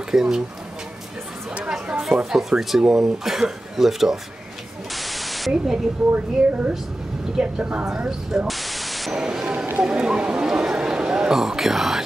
fucking five, four, three, two, one, lift off. maybe four years to get to Mars. So. Oh God.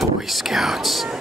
Boy Scouts.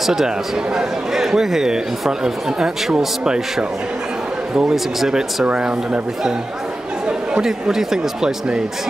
So, Dad, we're here in front of an actual space shuttle with all these exhibits around and everything. What do you, what do you think this place needs?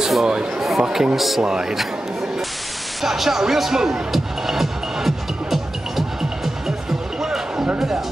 Slide. Fucking slide. Shot, shot, real smooth. Turn it out.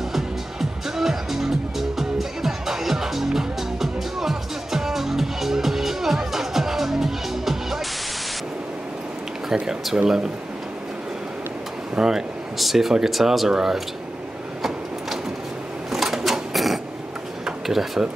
To the left. Take it back now, y'all. Two hops this time. Two hops this time. Crank up to 11. Right, let's see if our guitar's arrived. Good effort.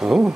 Oh.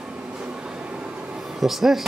What's this?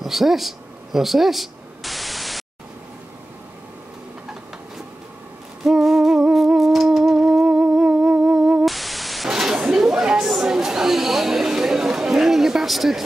What's this? What's this? Oh. Yeah, you bastard.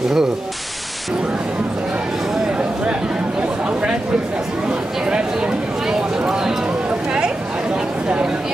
Ugh. Welcome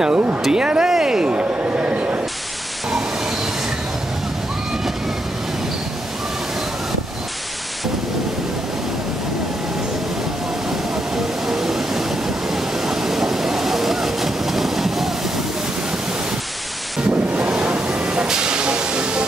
Dino DNA!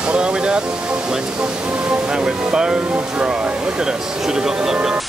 What are we, Dad? Now we're bone dry. Look at us. Should have got the logo.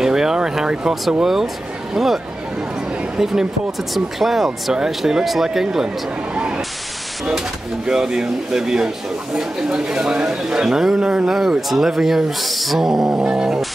Here we are in Harry Potter world. And look, they even imported some clouds so it actually looks like England. Wingardium Levioso. No, no, no, it's Leviosa.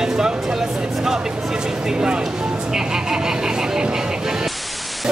And don't tell us it's not because you think they lie.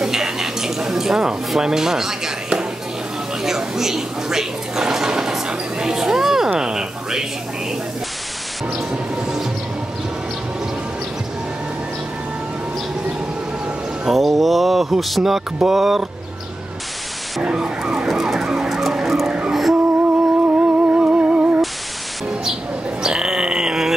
Oh, Flaming Man. I got it. Well, you're really great to go through this operation. Ah, Allahu Snakbar.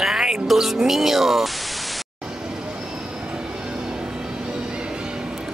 Ay, Dios mío.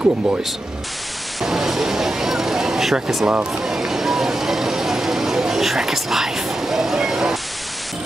Go on, boys. Shrek is love. Shrek is life.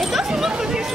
It doesn't look like there's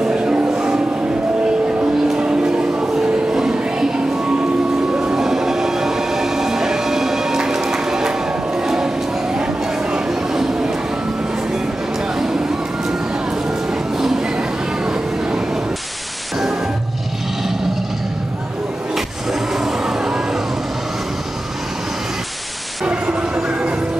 reaction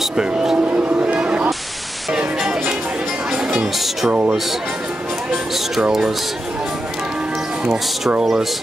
So spooked. Strollers. Strollers. More strollers.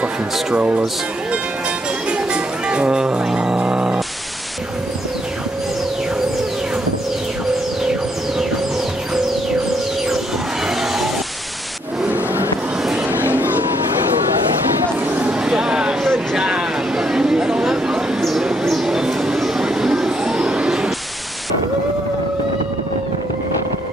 Fucking strollers. Ugh.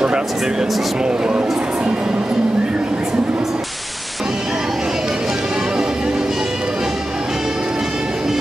we're about to do It's a Small World.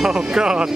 Oh god.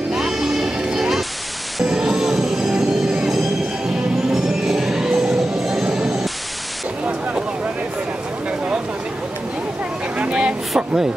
Fuck me.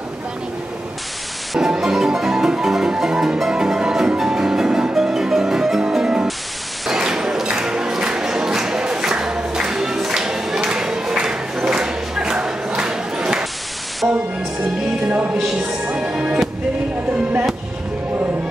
Always believe in our wishes, for they are the magic of the world.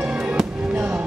Now,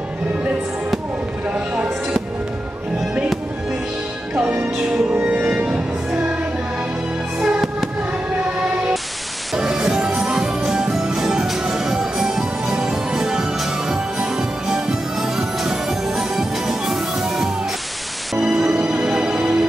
let's all put our hearts together and make a wish come true.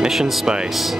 Mission Space.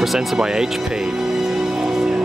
Presented by HP.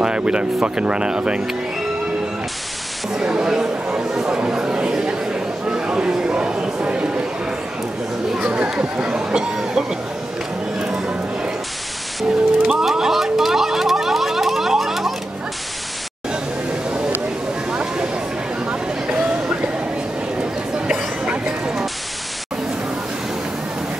I hope we don't fucking run out of ink.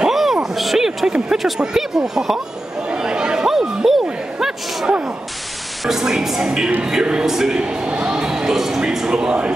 Oh, see you taking pictures with people, haha.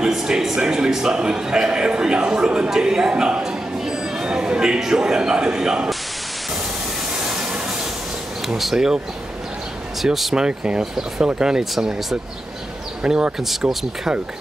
With state-sanctioned excitement at every hour of the day and night. Enjoy a night at the opera. Well, so you're, so you're smoking. I feel like I need something. Is there anywhere I can score some coke?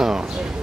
Oh.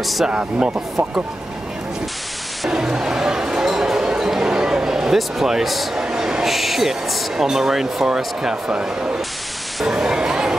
Riverside, motherfucker. This place shits on the Rainforest Cafe.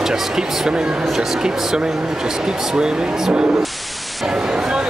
Just keep swimming, just keep swimming, just keep swimming, swimming.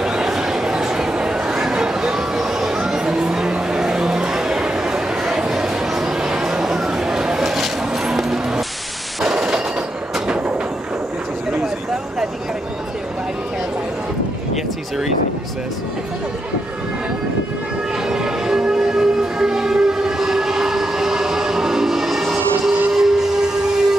Yetis are easy, he says.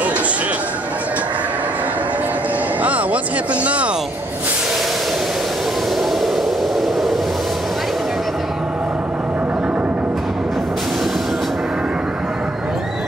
Oh shit. Ah, what's happened now?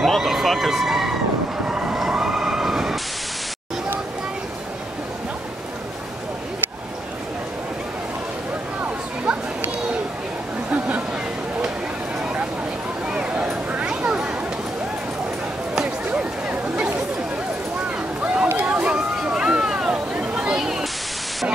Motherfuckers.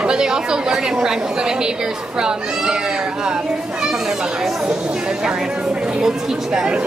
But they also learn and practice the behaviors from their um, from their mothers, their parents. We'll teach them.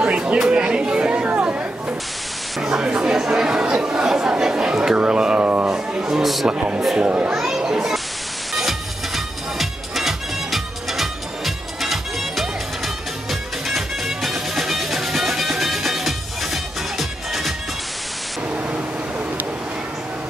Gorilla uh, slap on floor.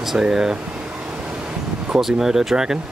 It's a uh, Quasimodo dragon.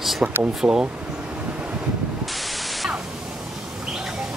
Slap on floor.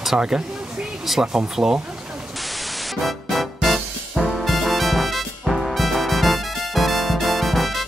Tiger. Slap on floor.